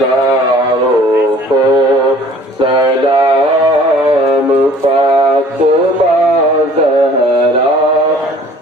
داروں کو سلام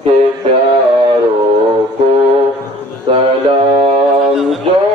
کے پیاروں جو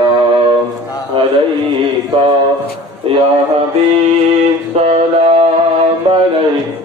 السلام عليك.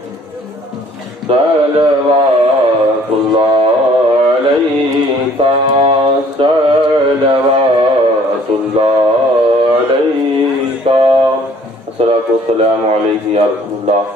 يا رسول الله.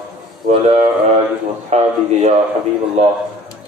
ولا آله وأصحابه يا حبيب الله.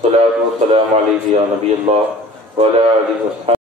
صلاة والسلام عليك يا نبي الله. ولا آله وأصحابه